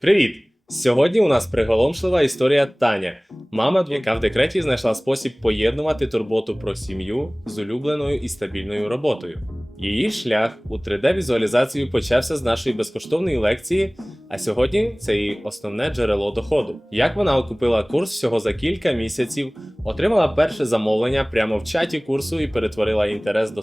Привіт! Сьогодні у нас приголомшлива історія Таня, мама, яка в декреті знайшла спосіб поєднувати турботу про сім'ю з улюбленою і стабільною роботою. Її шлях у 3D-візуалізацію почався з нашої безкоштовної лекції, а сьогодні це її основне джерело доходу. Як вона окупила курс всього за кілька місяців, отримала перше замовлення прямо в чаті курсу і перетворила інтерес до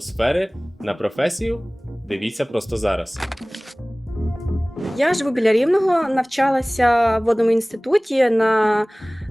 сфери на професію. Дивіться просто зараз. Я живу біля Рівного, навчалася в одному інституті на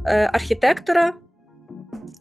е, архітектора.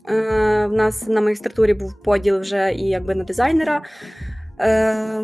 Е, в нас на магістратурі був поділ вже і якби на дизайнера. Е,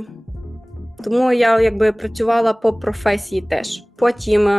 тому я якби працювала по професії теж. Потім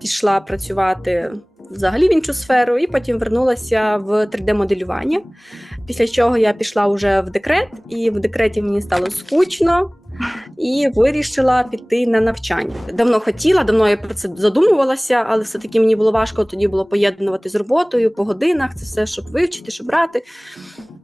пішла працювати взагалі в іншу сферу, і потім вернулася в 3D-моделювання. Після чого я пішла вже в декрет, і в декреті мені стало скучно і вирішила піти на навчання. Давно хотіла, давно я про це задумувалася, але все-таки мені було важко тоді було поєднувати з роботою по годинах, це все, щоб вивчити, щоб брати.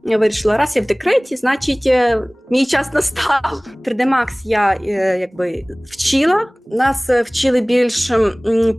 Я вирішила, раз я в декреті, значить, е, мій час настав. 3D Max я е, якби вчила. Нас е, вчили більш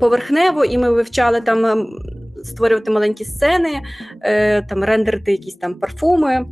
поверхнево, і ми вивчали там. ем, Створювати маленькі сцени, там рендерити якісь там парфуми,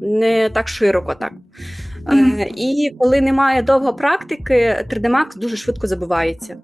не так широко так. Е, і коли немає довго практики, 3D Max дуже швидко забувається.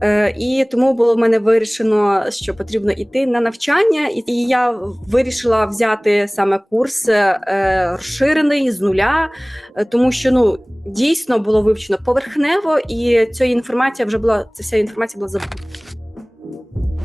Е, і тому було в мене вирішено, що потрібно йти на навчання, і, і я вирішила взяти саме курс е, розширений з нуля, е, тому що ну дійсно було вивчено поверхнево, і ця інформація вже була ця вся інформація була забута.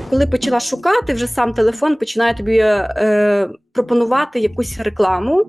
Коли почала шукати, вже сам телефон починає тобі е, пропонувати якусь рекламу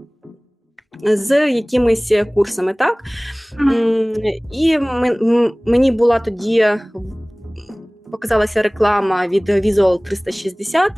з якимись курсами, так? І мені була тоді показалася реклама від Visual 360.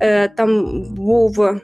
Е, Там був, е,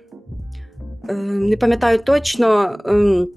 не пам'ятаю точно. ем,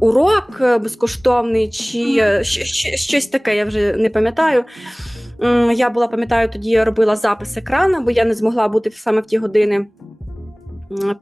Урок безкоштовний, чи е, щось таке, я вже не пам'ятаю. Я була, пам'ятаю, тоді робила запис екрану, бо я не змогла бути саме в ті години.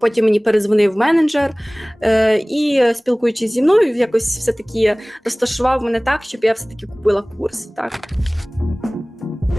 Потім мені перезвонив менеджер е, і, спілкуючись зі мною, якось все-таки розташував мене так, щоб я все-таки купила курс. Так.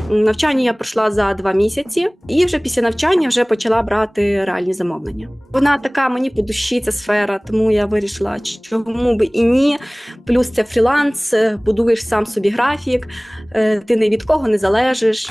Навчання я пройшла за два місяці, і вже після навчання вже почала брати реальні замовлення. Вона така мені по душі ця сфера, тому я вирішила, чому би і ні. Плюс це фріланс, е, будуєш сам собі графік, е, ти ні від кого не залежиш.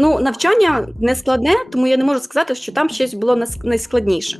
Ну, навчання не складне, тому я не можу сказати, що там щось було найскладніше.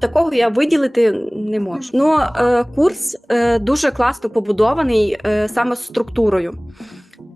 Такого я виділити не можу. Ну, е, курс е, дуже класно побудований е, саме з структурою.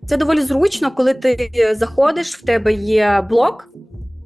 Це доволі зручно, коли ти заходиш, в тебе є блок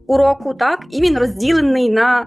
уроку, так, і він розділений на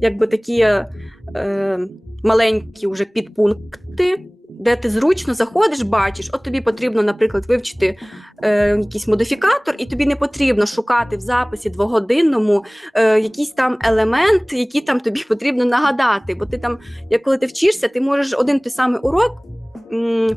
якби такі е, маленькі вже підпункти, де ти зручно заходиш, бачиш, от тобі потрібно, наприклад, вивчити е, якийсь модифікатор, і тобі не потрібно шукати в записі двогодинному е, якийсь там елемент, який там тобі потрібно нагадати. Бо ти там, як коли ти вчишся, ти можеш один той самий урок.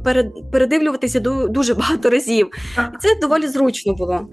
перед- Передивлюватися ду- дуже багато разів. І це доволі зручно було.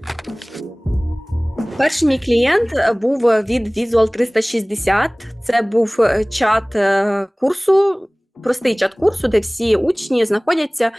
Перший мій клієнт е, був від Visual 360. Це був е, чат е, курсу, простий чат курсу, де всі учні знаходяться.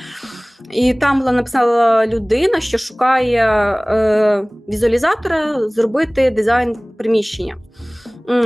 І там була написала людина, що шукає е, візуалізатора зробити дизайн приміщення.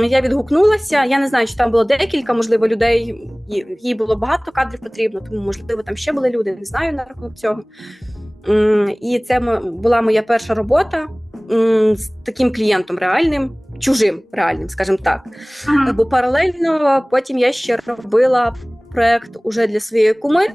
Я відгукнулася. Я не знаю, чи там було декілька, можливо, людей. Їй було багато кадрів потрібно, тому можливо там ще були люди. Не знаю на рахунок цього. І це була моя перша робота з таким клієнтом реальним, чужим реальним, скажімо так. Ага. Бо паралельно потім я ще робила проект уже для своєї куми,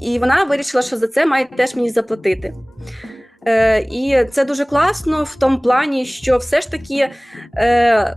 і вона вирішила, що за це має теж мені заплатити. Е, і це дуже класно в тому плані, що все ж таки. Е,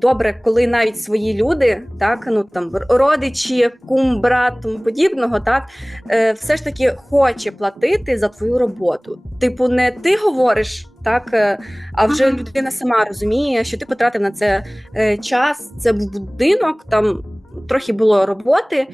Добре, коли навіть свої люди, так ну там родичі, кум, брат, тому подібного, так е, все ж таки хоче платити за твою роботу. Типу, не ти говориш, так, е, а вже Мгм. людина сама розуміє, що ти потратив на це е, час. Це був будинок, там трохи було роботи,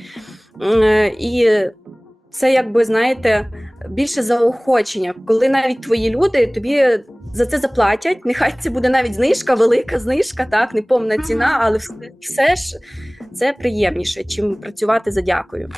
е, і це, якби знаєте, більше заохочення, коли навіть твої люди тобі. За це заплатять, нехай це буде навіть знижка, велика знижка, так, не повна ціна, але все, все ж це приємніше, чим працювати за дякую.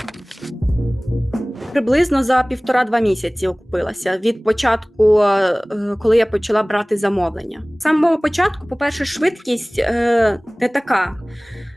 Приблизно за півтора-два місяці окупилася від початку, е, коли я почала брати замовлення. З самого початку, по-перше, швидкість е, не така.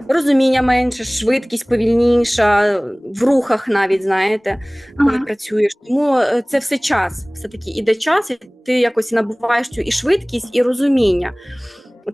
Розуміння менше, швидкість повільніша, в рухах навіть знаєте, коли Ага. працюєш. Тому е, це все час. Все таки іде час, і ти якось набуваєш цю і швидкість, і розуміння.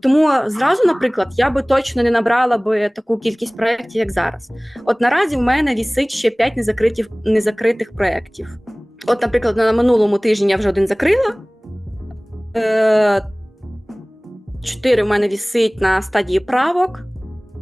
Тому зразу, наприклад, я би точно не набрала би таку кількість проєктів, як зараз. От наразі в мене вісить ще 5 незакритих, незакритих проєктів. От, наприклад, на минулому тижні я вже один закрила. Е, Чотири в мене вісить на стадії правок,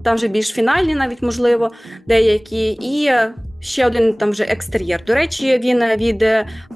там вже більш фінальні, навіть можливо, деякі. І ще один там вже екстер'єр. До речі, він від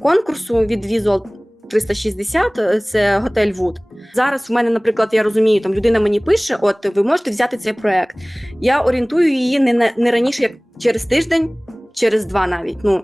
конкурсу від Visual 360, е, це готель Вуд. Зараз в мене, наприклад, я розумію, там людина мені пише: от ви можете взяти цей проект. Я орієнтую її не, на- не раніше, як через тиждень. Через два навіть, ну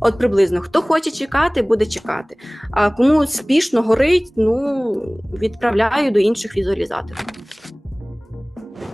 от приблизно. Хто хоче чекати, буде чекати. А кому спішно горить, ну відправляю до інших візуалізаторів.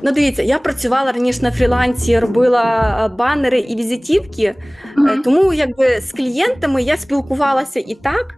Ну, дивіться, я працювала раніше на фрілансі, робила е, банери і візитівки, Е, Мгм. Тому якби з клієнтами я спілкувалася і так.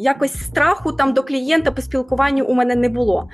Якось страху там до клієнта по спілкуванню у мене не було.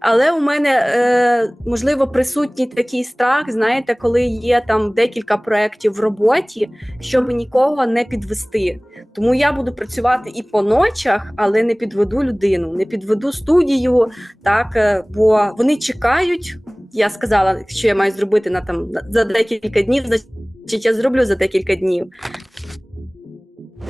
Але у мене е, можливо присутній такий страх, знаєте, коли є там декілька проєктів в роботі, щоб нікого не підвести. Тому я буду працювати і по ночах, але не підведу людину, не підведу студію, так е, бо вони чекають. Я сказала, що я маю зробити на там за декілька днів, значить я зроблю за декілька днів.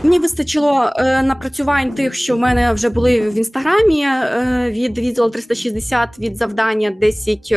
Мені вистачило е, напрацювань тих, що в мене вже були в інстаграмі е, від Visual 360 від завдання 10 е,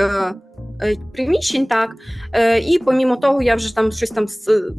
е, приміщень. Так е, і помімо того, я вже там щось там з,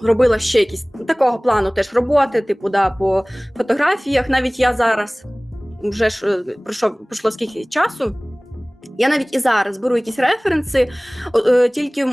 робила ще якісь такого плану теж роботи, типу, да, по фотографіях. Навіть я зараз вже ж е, пройшов пройшло скільки часу. Я навіть і зараз беру якісь референси, е, тільки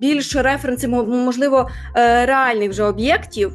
більше референси, можливо, е, реальних вже об'єктів.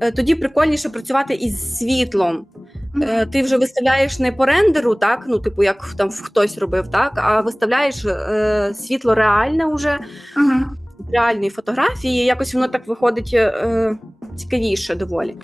Е, Тоді прикольніше працювати із світлом. Е, Ти вже виставляєш не по рендеру, так, ну, типу, як там хтось робив, так, а виставляєш е, світло реальне уже, Мгм. реальної фотографії. Якось воно так виходить е, цікавіше доволі.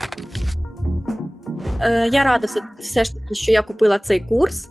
Е, я рада все, все ж таки, що я купила цей курс.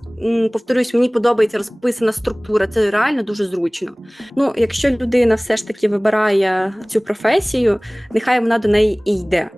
Повторюсь, мені подобається розписана структура, це реально дуже зручно. Ну, якщо людина все ж таки вибирає цю професію, нехай вона до неї і йде.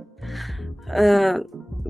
Е,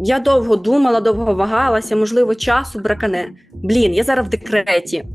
я довго думала, довго вагалася, можливо, часу бракане. Блін, я зараз в декреті.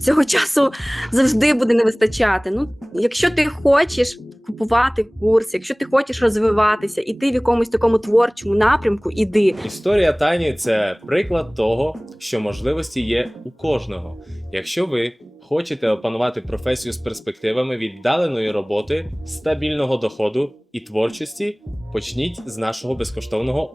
Цього часу завжди буде не вистачати. Ну, якщо ти хочеш купувати курс, якщо ти хочеш розвиватися, іти в якомусь такому творчому напрямку, іди. Історія Тані це приклад того, що можливості є у кожного. Якщо ви хочете опанувати професію з перспективами віддаленої роботи, стабільного доходу і творчості, почніть з нашого безкоштовного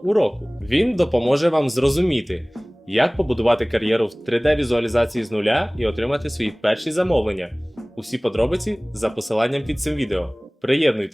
уроку. Він допоможе вам зрозуміти, як побудувати кар'єру в 3D-візуалізації з нуля і отримати свої перші замовлення. Усі подробиці за посиланням під цим відео. Приєднуйтесь!